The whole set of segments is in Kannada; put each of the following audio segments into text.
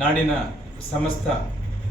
ನಾಡಿನ ಸಮಸ್ತ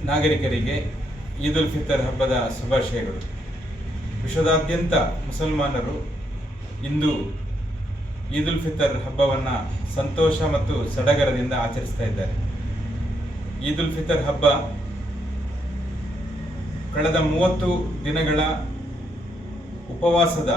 ನಾಗರಿಕರಿಗೆ ಈದ್ ಉಲ್ ಫಿತರ್ ಹಬ್ಬದ ಶುಭಾಶಯಗಳು. ವಿಶ್ವದಾದ್ಯಂತ ಮುಸಲ್ಮಾನರು ಇಂದು ಈದ್ ಉಲ್ ಫಿತರ್ ಹಬ್ಬವನ್ನು ಸಂತೋಷ ಮತ್ತು ಸಡಗರದಿಂದ ಆಚರಿಸ್ತಾ ಇದ್ದಾರೆ. ಈದ್ ಉಲ್ ಫಿತರ್ ಹಬ್ಬ ಕಳೆದ ಮೂವತ್ತು ದಿನಗಳ ಉಪವಾಸದ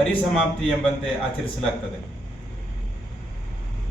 ಪರಿಸಮಾಪ್ತಿ ಎಂಬಂತೆ ಆಚರಿಸಲಾಗ್ತದೆ.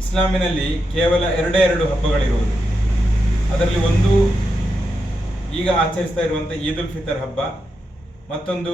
ಇಸ್ಲಾಮಿನಲ್ಲಿ ಕೇವಲ ಎರಡೇ ಎರಡು ಹಬ್ಬಗಳಿರುವುದು. ಅದರಲ್ಲಿ ಒಂದು ಈಗ ಆಚರಿಸ್ತಾ ಇರುವಂಥ ಈದ್ ಉಲ್ ಫಿತರ್ ಹಬ್ಬ, ಮತ್ತೊಂದು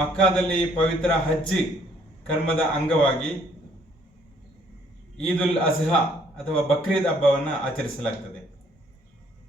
ಮಕ್ಕಾದಲ್ಲಿ ಪವಿತ್ರ ಹಜ್ ಕರ್ಮದ ಅಂಗವಾಗಿ ಈದ್ ಉಲ್ ಅಜ್ಹಾ ಅಥವಾ ಬಕ್ರೀದ್ ಹಬ್ಬವನ್ನು ಆಚರಿಸಲಾಗ್ತದೆ.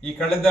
ಈ ಕಳೆದ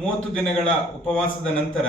ಮೂವತ್ತು ದಿನಗಳ ಉಪವಾಸದ ನಂತರ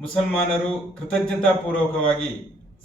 ಮುಸಲ್ಮಾನರು ಕೃತಜ್ಞತಾಪೂರ್ವಕವಾಗಿ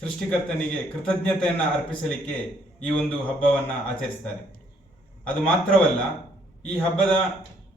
ಸೃಷ್ಟಿಕರ್ತನಿಗೆ ಕೃತಜ್ಞತೆಯನ್ನು ಅರ್ಪಿಸಲಿಕ್ಕೆ ಈ ಒಂದು ಹಬ್ಬವನ್ನು ಆಚರಿಸ್ತಾರೆ. ಅದು ಮಾತ್ರವಲ್ಲ, ಈ ಹಬ್ಬದ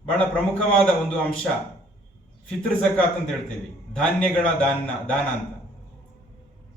ಬಹಳ ಪ್ರಮುಖವಾದ ಒಂದು ಅಂಶ ಫಿತ್ರ್ ಜಕಾತ್ ಅಂತ ಹೇಳ್ತೇವೆ. ಧಾನ್ಯಗಳ ದಾನ ದಾನ ಅಂತ.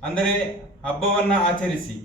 ಅಂದರೆ ಹಬ್ಬವನ್ನು ಆಚರಿಸಿ,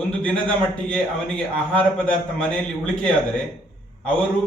ಒಂದು ದಿನದ ಮಟ್ಟಿಗೆ ಅವನಿಗೆ ಆಹಾರ ಪದಾರ್ಥ ಮನೆಯಲ್ಲಿ ಉಳಿಕೆಯಾದರೆ ಅವರು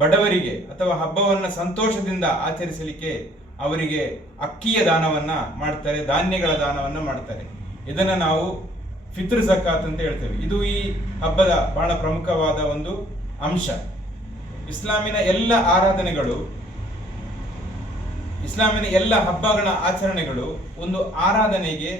ಬಡವರಿಗೆ ಅಥವಾ ಹಬ್ಬವನ್ನು ಸಂತೋಷದಿಂದ ಆಚರಿಸಲಿಕ್ಕೆ ಅವರಿಗೆ ಅಕ್ಕಿಯ ದಾನವನ್ನು ಮಾಡ್ತಾರೆ, ಧಾನ್ಯಗಳ ದಾನವನ್ನು ಮಾಡ್ತಾರೆ. ಇದನ್ನು ನಾವು ಫಿತ್ರ್ ಜಕಾತ್ ಅಂತ ಹೇಳ್ತೇವೆ. ಇದು ಈ ಹಬ್ಬದ ಬಹಳ ಪ್ರಮುಖವಾದ ಒಂದು ಅಂಶ. ಇಸ್ಲಾಮಿನ ಎಲ್ಲ ಆರಾಧನೆಗಳು, ಇಸ್ಲಾಮಿನ ಎಲ್ಲ ಹಬ್ಬಗಳ ಆಚರಣೆಗಳು ಒಂದು ಆರಾಧನೆಗೆ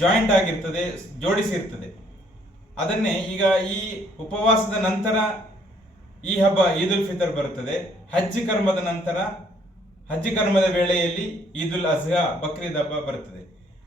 ಜಾಯಿಂಟ್ ಆಗಿರ್ತದೆ, ಜೋಡಿಸಿರ್ತದೆ. ಅದನ್ನೇ ಈಗ ಈ ಉಪವಾಸದ ನಂತರ ಈ ಹಬ್ಬ ಈದ್ ಉಲ್ ಫಿತರ್ ಬರುತ್ತದೆ. ಹಜ್ ಕರ್ಮದ ನಂತರ, ಹಜ್ ಕರ್ಮದ ವೇಳೆಯಲ್ಲಿ ಈದ್ ಉಲ್ ಅಜ್ಹಾ, ಬಕ್ರೀದ್ ಹಬ್ಬ ಬರುತ್ತದೆ.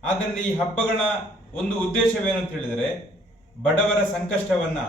ಆದ್ದರಿಂದ ಈ ಹಬ್ಬಗಳ ಒಂದು ಉದ್ದೇಶವೇನು ಅಂತ ಹೇಳಿದರೆ, ಬಡವರ ಸಂಕಷ್ಟವನ್ನ,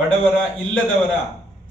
ಬಡವರ ಇಲ್ಲದವರ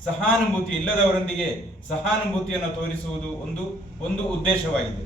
ಸಹಾನುಭೂತಿ, ಇಲ್ಲದವರೊಂದಿಗೆ ಸಹಾನುಭೂತಿಯನ್ನು ತೋರಿಸುವುದು ಒಂದು ಒಂದು ಉದ್ದೇಶವಾಗಿದೆ.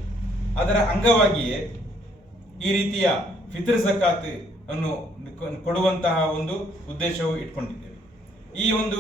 ಅದರ ಅಂಗವಾಗಿಯೇ ಈ ರೀತಿಯ ಫಿತ್ರ ಜಕಾತ್ ಅನ್ನು ಕೊಡುವಂತಹ ಒಂದು ಉದ್ದೇಶವು ಇಟ್ಕೊಂಡಿದ್ದೇವೆ. ಈ ಒಂದು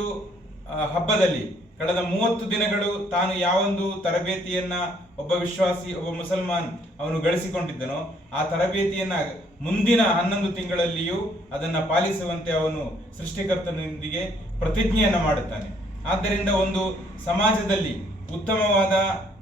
ಹಬ್ಬದಲ್ಲಿ ಕಳೆದ ಮೂವತ್ತು ದಿನಗಳು ತಾನು ಯಾವೊಂದು ತರಬೇತಿಯನ್ನ ಒಬ್ಬ ವಿಶ್ವಾಸಿ, ಒಬ್ಬ ಮುಸಲ್ಮಾನ್ ಅವನು ಗಳಿಸಿಕೊಂಡಿದ್ದನೋ, ಆ ತರಬೇತಿಯನ್ನ ಮುಂದಿನ ಹನ್ನೊಂದು ತಿಂಗಳಲ್ಲಿಯೂ ಅದನ್ನ ಪಾಲಿಸುವಂತೆ ಅವನು ಸೃಷ್ಟಿಕರ್ತನೊಂದಿಗೆ ಪ್ರತಿಜ್ಞೆಯನ್ನ ಮಾಡುತ್ತಾನೆ. ಆದ್ದರಿಂದ ಒಂದು ಸಮಾಜದಲ್ಲಿ ಉತ್ತಮವಾದ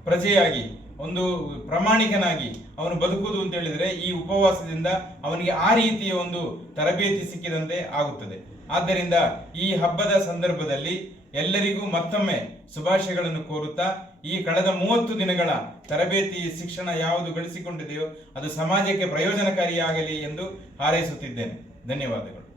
ಪ್ರಜೆಯಾಗಿ, ಒಂದು ಪ್ರಾಮಾಣಿಕನಾಗಿ ಅವನು ಬದುಕುವುದು ಅಂತ ಹೇಳಿದರೆ ಈ ಉಪವಾಸದಿಂದ ಅವನಿಗೆ ಆ ರೀತಿಯ ಒಂದು ತರಬೇತಿ ಸಿಕ್ಕಿದಂತೆ ಆಗುತ್ತದೆ. ಆದ್ದರಿಂದ ಈ ಹಬ್ಬದ ಸಂದರ್ಭದಲ್ಲಿ ಎಲ್ಲರಿಗೂ ಮತ್ತೊಮ್ಮೆ ಶುಭಾಶಯಗಳನ್ನು ಕೋರುತ್ತಾ ಈ ಕಳೆದ ಮೂವತ್ತು ದಿನಗಳ ತರಬೇತಿ ಶಿಕ್ಷಣ ಯಾವುದು ಗಳಿಸಿಕೊಂಡಿದೆಯೋ ಅದು ಸಮಾಜಕ್ಕೆ ಪ್ರಯೋಜನಕಾರಿಯಾಗಲಿ ಎಂದು ಹಾರೈಸುತ್ತಿದ್ದೇನೆ. ಧನ್ಯವಾದಗಳು.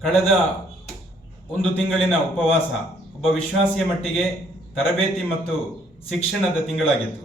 ಕಳೆದ ಒಂದು ತಿಂಗಳಿನ ಉಪವಾಸ ಒಬ್ಬ ವಿಶ್ವಾಸಿಯ ಮಟ್ಟಿಗೆ ತರಬೇತಿ ಮತ್ತು ಶಿಕ್ಷಣದ ತಿಂಗಳಾಗಿತ್ತು.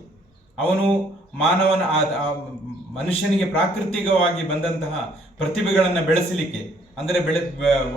ಅವನು ಮಾನವನ ಮನುಷ್ಯನಿಗೆ ಪ್ರಾಕೃತಿಕವಾಗಿ ಬಂದಂತಹ ಪ್ರತಿಭೆಗಳನ್ನು ಬೆಳೆಸಲಿಕ್ಕೆ, ಅಂದರೆ ಬೆಳೆ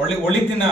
ಒಳಿ, ಒಳಿತಿನ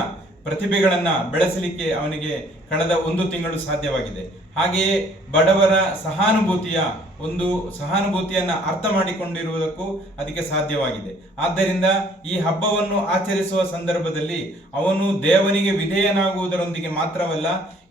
ಪ್ರತಿಭೆಗಳನ್ನು ಬೆಳೆಸಲಿಕ್ಕೆ ಅವನಿಗೆ ಕಳೆದ ಒಂದು ತಿಂಗಳು ಸಾಧ್ಯವಾಗಿದೆ. ಹಾಗೆಯೇ ಬಡವರ ಸಹಾನುಭೂತಿಯ ಒಂದು ಸಹಾನುಭೂತಿಯನ್ನು ಅರ್ಥ ಮಾಡಿಕೊಂಡಿರುವುದಕ್ಕೂ ಅದಕ್ಕೆ ಸಾಧ್ಯವಾಗಿದೆ. ಆದ್ದರಿಂದ ಈ ಹಬ್ಬವನ್ನು ಆಚರಿಸುವ ಸಂದರ್ಭದಲ್ಲಿ ಅವನು ದೇವನಿಗೆ ವಿಧೇಯನಾಗುವುದರೊಂದಿಗೆ ಮಾತ್ರವಲ್ಲ,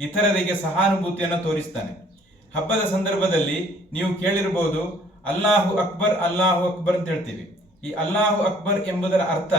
ಇತರರಿಗೆ ಸಹಾನುಭೂತಿಯನ್ನು ತೋರಿಸ್ತಾನೆ. ಹಬ್ಬದ ಸಂದರ್ಭದಲ್ಲಿ ನೀವು ಕೇಳಿರಬಹುದು ಅಲ್ಲಾಹು ಅಕ್ಬರ್ ಅಲ್ಲಾಹು ಅಕ್ಬರ್ ಅಂತ ಹೇಳ್ತೀವಿ. ಈ ಅಲ್ಲಾಹು ಅಕ್ಬರ್ ಎಂಬುದರ ಅರ್ಥ,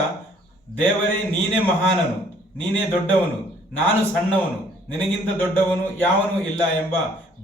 ದೇವರೇ ನೀನೇ ಮಹಾನನು, ನೀನೇ ದೊಡ್ಡವನು, ನಾನು ಸಣ್ಣವನು, ನಿನಗಿಂತ ದೊಡ್ಡವನು ಯಾವನೂ ಇಲ್ಲ ಎಂಬ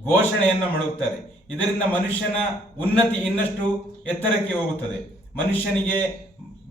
ಘೋಷಣೆಯನ್ನು ಮಾಡುತ್ತಾರೆ. ಇದರಿಂದ ಮನುಷ್ಯನ ಉನ್ನತಿ ಇನ್ನಷ್ಟು ಎತ್ತರಕ್ಕೆ ಹೋಗುತ್ತದೆ. ಮನುಷ್ಯನಿಗೆ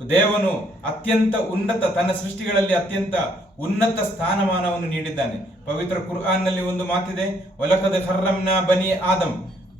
ದೇವನು ಅತ್ಯಂತ ಉನ್ನತ, ತನ್ನ ಸೃಷ್ಟಿಗಳಲ್ಲಿ ಅತ್ಯಂತ ಉನ್ನತ ಸ್ಥಾನಮಾನವನ್ನು ನೀಡಿದ್ದಾನೆ. ಪವಿತ್ರ ಕುರ್ಆನ್ನಲ್ಲಿ ಒಂದು ಮಾತಿದೆ ಒಲಕದ ಖರ್ರಂನ ಬನಿ ಆದಂ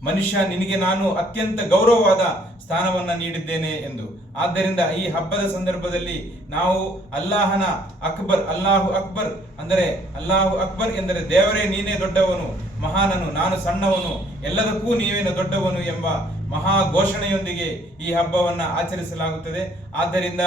ಮನುಷ್ಯ ನಿನಗೆ ನಾನು ಅತ್ಯಂತ ಗೌರವವಾದ ಸ್ಥಾನವನ್ನ ನೀಡಿದ್ದೇನೆ ಎಂದು. ಆದ್ದರಿಂದ ಈ ಹಬ್ಬದ ಸಂದರ್ಭದಲ್ಲಿ ನಾವು ಅಲ್ಲಾಹನ ಅಕ್ಬರ್, ಅಲ್ಲಾಹು ಅಕ್ಬರ್, ಅಂದರೆ ಅಲ್ಲಾಹು ಅಕ್ಬರ್ ಎಂದರೆ ದೇವರೇ, ನೀನೇ ದೊಡ್ಡವನು, ಮಹಾನನು, ನಾನು ಸಣ್ಣವನು, ಎಲ್ಲದಕ್ಕೂ ನೀವೇನು ದೊಡ್ಡವನು ಎಂಬ ಮಹಾ ಘೋಷಣೆಯೊಂದಿಗೆ ಈ ಹಬ್ಬವನ್ನ ಆಚರಿಸಲಾಗುತ್ತದೆ. ಆದ್ದರಿಂದ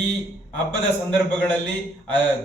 ಈ ಹಬ್ಬದ ಸಂದರ್ಭಗಳಲ್ಲಿ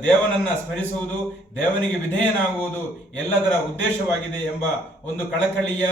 ದೇವನನ್ನ ಸ್ಮರಿಸುವುದು, ದೇವನಿಗೆ ವಿಧೇಯನಾಗುವುದು ಎಲ್ಲದರ ಉದ್ದೇಶವಾಗಿದೆ ಎಂಬ ಒಂದು ಕಳಕಳಿಯ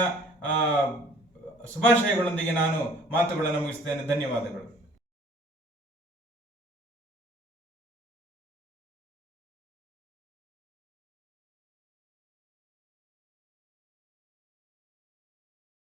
ಶುಭಾಶಯಗಳೊಂದಿಗೆ ನಾನು ಮಾತುಗಳನ್ನು ಮುಗಿಸ್ತೇನೆ ಧನ್ಯವಾದಗಳು.